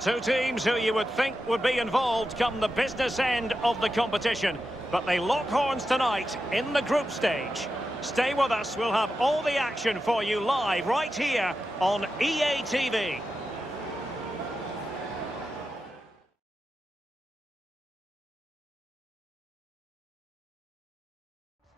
Two teams who you would think would be involved come the business end of the competition. But they lock horns tonight in the group stage. Stay with us, we'll have all the action for you live right here on EA TV.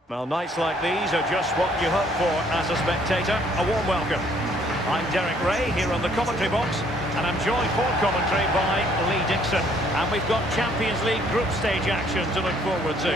Well, nights like these are just what you hope for as a spectator. A warm welcome. I'm Derek Ray here on the commentary box, and I'm joined for commentary by Lee Dixon. And we've got Champions League group stage action to look forward to.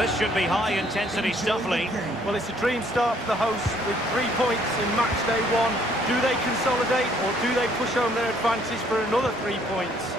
This should be high-intensity stuff, Lee. Well, it's a dream start for the hosts with three points in match day one. Do they consolidate or do they push home their advantage for another three points?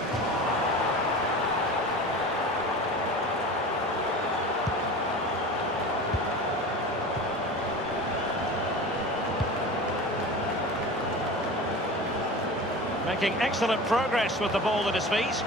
Making excellent progress with the ball at his feet.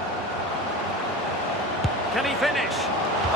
Can he finish?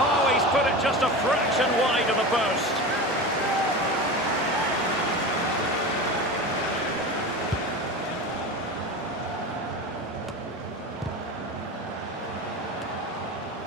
Oh, he's put it just a fraction wide of the post.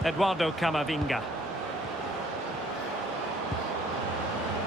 Eduardo Camavinga.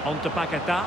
On to Paquetá.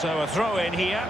So a throw in here.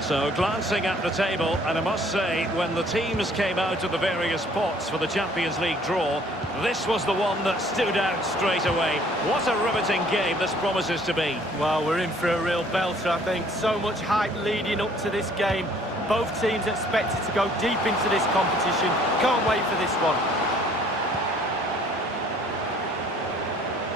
So glancing at the table, and I must say, when the teams came out of the various pots for the Champions League draw, this was the one that stood out straight away. What a riveting game this promises to be. Well, we're in for a real belter, I think. So much hype leading up to this game. Both teams expected to go deep into this competition. Can't wait for this one.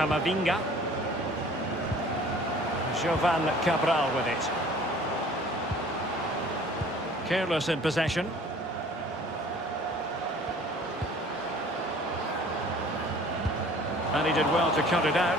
Camavinga. Jovane Cabral with it. Careless in possession. And he did well to cut it out.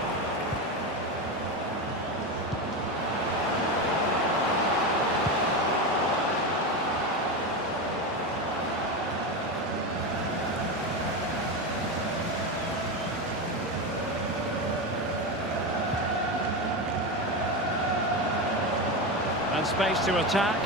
And space to attack.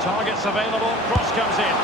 Targets available, cross comes in.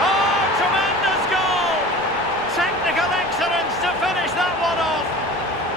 Oh, tremendous goal! Technical excellence to finish that one off.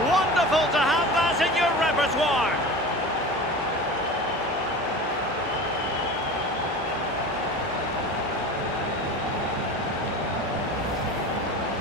Wonderful to have that in your repertoire.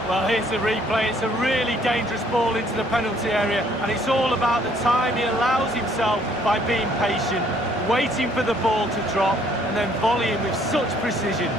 Well, here's the replay. It's a really dangerous ball into the penalty area, and it's all about the time he allows himself by being patient, waiting for the ball to drop, and then volleying with such precision.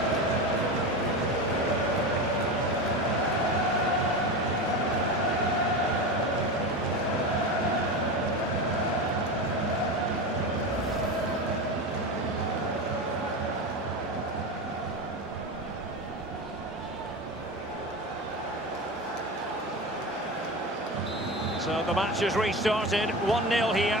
So the match has restarted, 1-0 here.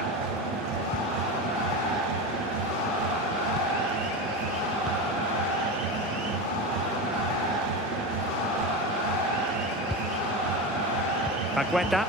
Paqueta.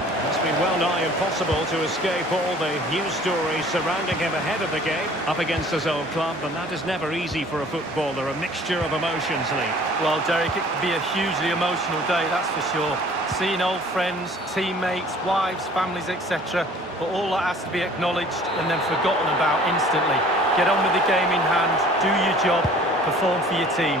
It's been well nigh impossible to escape all the news stories surrounding him ahead of the game, up against his old club, and that is never easy for a footballer, a mixture of emotions, Lee. Well, Derek, it could be a hugely emotional day, that's for sure. Seeing old friends, teammates, wives, families, etc. But all that has to be acknowledged and then forgotten about instantly. Get on with the game in hand, do your job, perform for your team.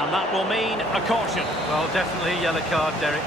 And that will mean a caution. Well, definitely a yellow card, Derek.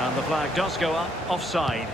And the flag does go up, offside.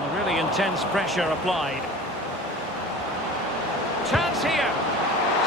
A really intense pressure applied. Chance here.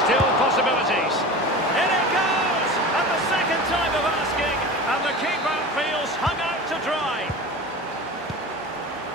Still possibilities.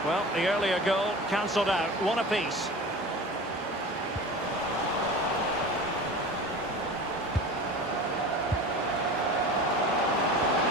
Well, the earlier goal cancelled out, one apiece.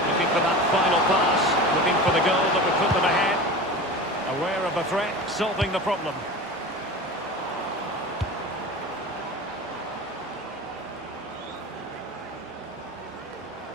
Looking for that final pass, looking for the goal that would put them ahead. Aware of the threat, solving the problem.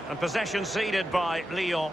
And possession ceded by Lyon.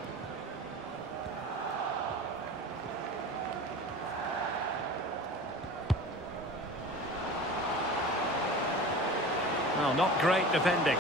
Not great defending.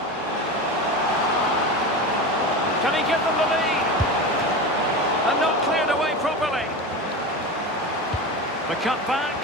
Can he give them the lead? And not cleared away properly. The cut back.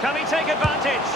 Can he take advantage?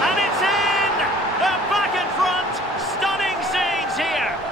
And it's in! They're back in front! Stunning scenes here!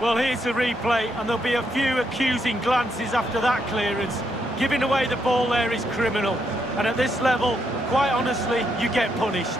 Well, here's the replay, and there'll be a few accusing glances after that clearance. Giving away the ball there is criminal. And at this level, quite honestly, you get punished.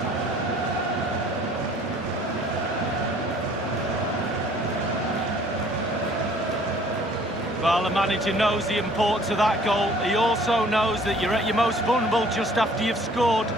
Well, the manager knows the importance of that goal. He also knows that you're at your most vulnerable just after you've scored.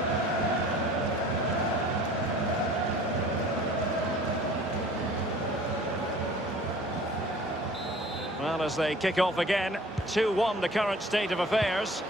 Well, as they kick off again, 2-1 the current state of affairs.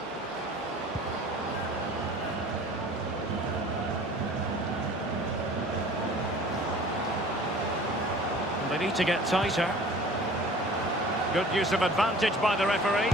They need to get tighter. Good use of advantage by the referee.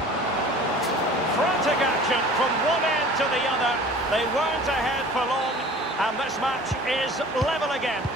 Frantic action from one end to the other. They weren't ahead for long, and this match is level again.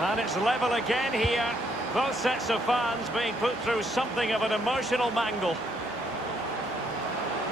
And it's level again here. Both sets of fans being put through something of an emotional mangle.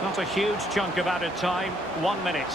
Not a huge chunk of added time, one minute.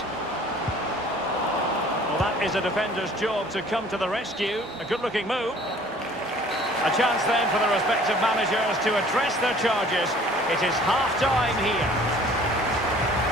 Well, that is a defender's job to come to the rescue. A good-looking move. A chance then for the respective managers to address their charges. It is half-time here.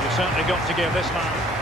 You've certainly got to give this man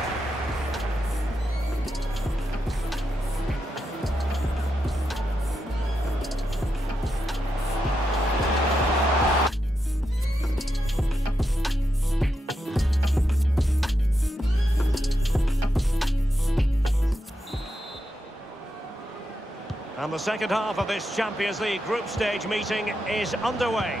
And the second half of this Champions League group stage meeting is underway.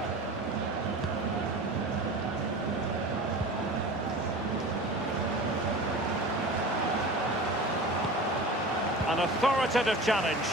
An authoritative challenge.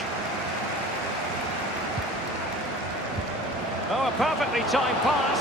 Oh, a perfectly timed pass.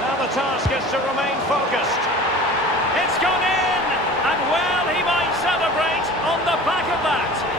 Now the task is to remain focused. It's gone in! And well, he might celebrate on the back of that.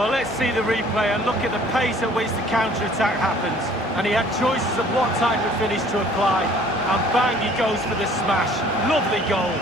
Well, let's see the replay and look at the pace at which the counter-attack happens. And he had choices of what type of finish to apply. And bang, he goes for the smash. Lovely goal.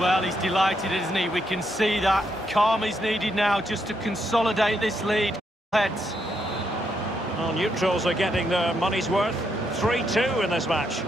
Well, he's delighted, isn't he? We can see that. Calm is needed now just to consolidate this lead. Heads. Well, neutrals are getting their money's worth. 3-2 in this match.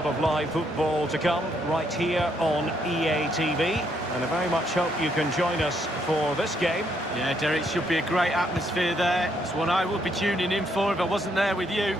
Lot of live football to come right here on EA TV. And I very much hope you can join us for this game. Yeah, Derek, should be a great atmosphere there. It's one I would be tuning in for if I wasn't there with you.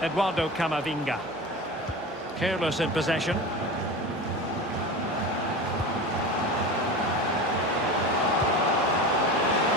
Eduardo Camavinga. Careless in possession.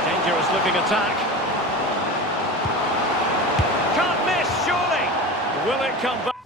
Dangerous looking attack. Can't miss, surely. Will it come back?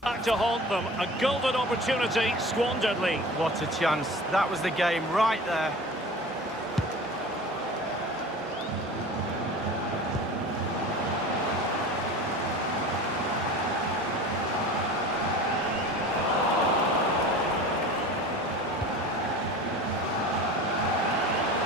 Back to haunt them. A golden opportunity squandered, Lee. What a chance. That was the game right there.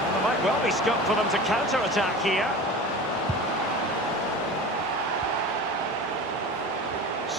Well, there might well be scope for them to counter-attack here.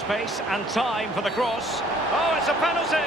Space and time for the cross. Oh, it's a penalty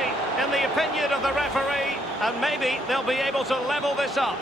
in the opinion of the referee. And maybe they'll be able to level this up.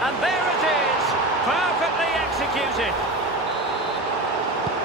And there it is, perfectly executed.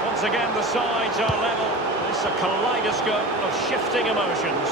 Once again, the sides are level. It's a kaleidoscope of shifting emotions.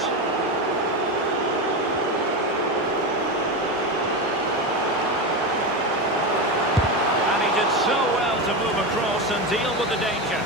And he did so well to move across and deal with the danger.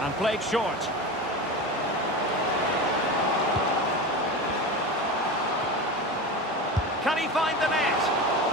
And played short. Can he find the net?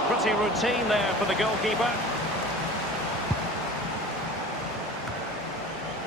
Pretty routine there for the goalkeeper.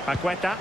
Paqueta.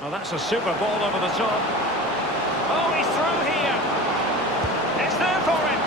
Oh, that's a super ball over the top. Oh, he's through here. It's there for him.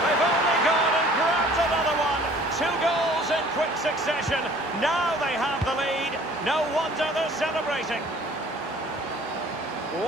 They've only gone and grabbed another one. Two goals in quick succession. Now they have the lead. No wonder they're celebrating.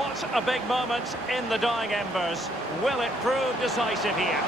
What a big moment in the dying embers. Will it prove decisive here?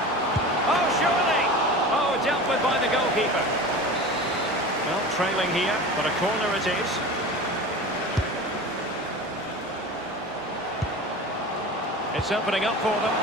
Oh, surely! Oh, dealt with by the goalkeeper. Well, trailing here, but a corner it is. It's opening up for them.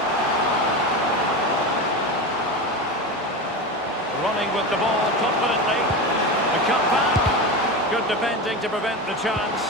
Running with the ball confidently. The cut back. Good defending to prevent the chance.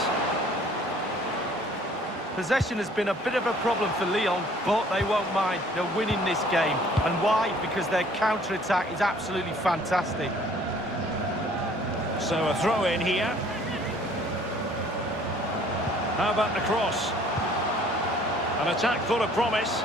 Possession has been a bit of a problem for Lyon, but they won't mind. They're winning this game. And why? Because their counter-attack is absolutely fantastic. So a throw in here. How about the cross? An attack full of promise.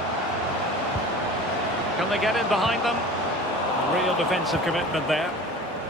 Can they get in behind them? Real defensive commitment there.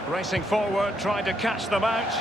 Racing forward, trying to catch them out.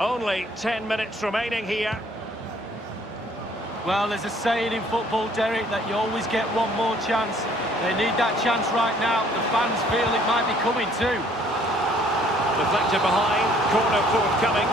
Only 10 minutes remaining here. Well, there's a saying in football, Derek, that you always get one more chance. They need that chance right now. The fans feel it might be coming too. Deflected behind, corner forthcoming.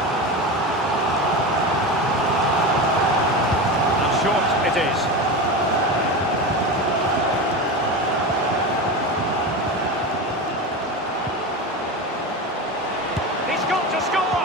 And short it is. He's got to score!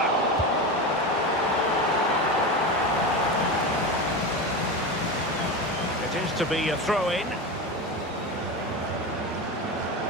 Is to be a throw-in.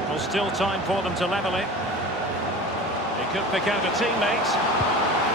Well, still time for them to level it. He could pick out a teammate.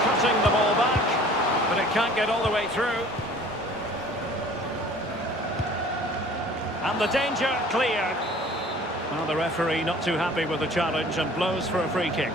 Cutting the ball back, but it can't get all the way through. And the danger cleared. Well, the referee not too happy with the challenge and blows for a free kick.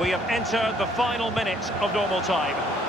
We have entered the final minute of normal time.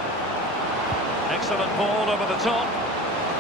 Excellent ball over the top.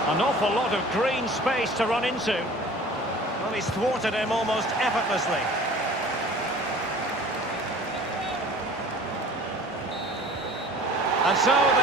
An awful lot of green space to run into. Well, he's thwarted him almost effortlessly. And so the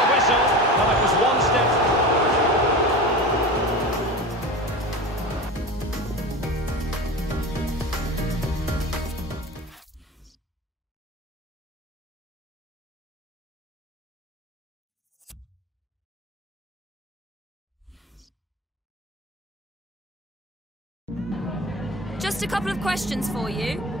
Just a couple of questions for you.